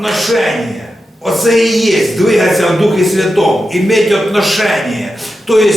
отношения. Оце і є двигатися в Духі Святому, іметь отношения. Тобто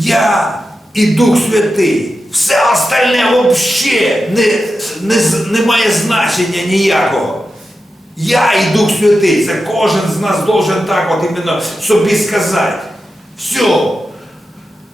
я і Дух Святий. Все остальне взагалі не, не, не має значення ніякого. Я і Дух Святий. Це кожен з нас должен так от іменно собі сказати. Все.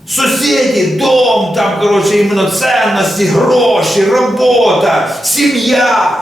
Сусіді, дом, там, коротше, іменно цінності, гроші, робота, сім'я.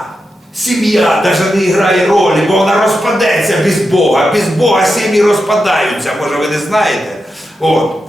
Сім'я навіть не грає ролі, бо вона розпадеться без Бога. Без Бога сім'ї розпадаються, може ви не знаєте. От.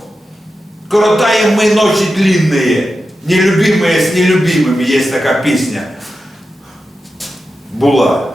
Коротаем мы ночи длинные, нелюбимые с нелюбимыми, есть така пісня. Була.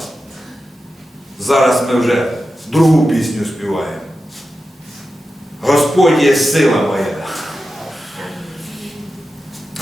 Зараз ми вже другу пісню співаємо. Господь є сила моя.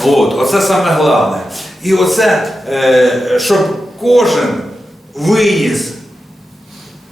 От, оце саме головне. І оце, е, щоб кожен виніс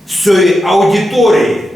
з цієї аудиторії,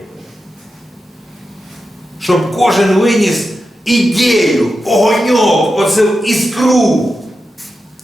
щоб кожен виніс ідею, огоньок, оцю іскру,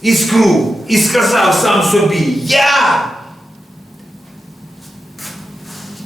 іскру, і сказав сам собі, я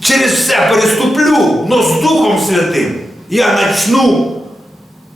через все переступлю, но з Духом Святим я начну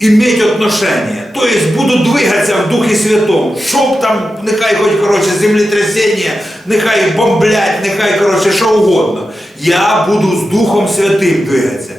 иметь отношения. То есть буду двигатися в Духі Святому. Щоб там, нехай хоч коротше, землетрясіння, нехай бомблять, нехай коротше, що угодно. Я буду з Духом Святим двигатися.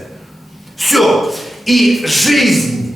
Все. І жизнь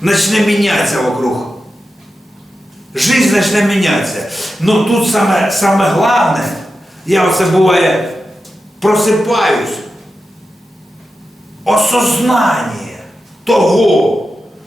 начне мінятися вокруг. Жизнь начне мінятися. Но тут саме, саме головне, я оце буває просипаюсь, осознання того,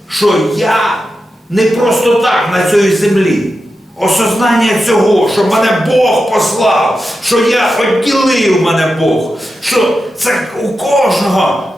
що я не просто так на цій землі. Осознання цього, що мене Бог послав, що я відділив мене Бог, що це у кожного,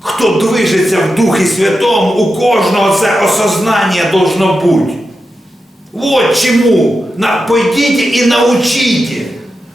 хто движеться в Духі Святому, у кожного це осознання должно бути. Вот чему. На, пойдите и научите.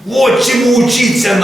Вот чему учиться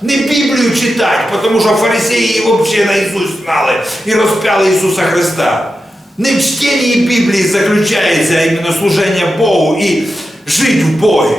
Не Библию читать, потому что фарисеи вообще наизусть знали и распяли Иисуса Христа. Не в чтении Библии заключается именно служение Богу и жить в Боге.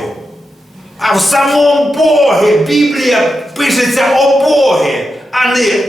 А в самому Боге Біблія пишеться о Богі, а не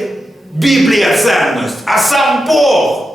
Біблія ценність, а сам Бог.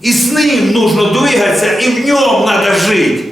І з ним нужно двигатися, і в ньому треба жити.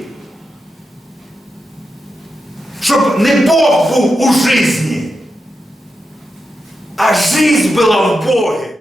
Щоб не Бог був у жизнь была в Богі.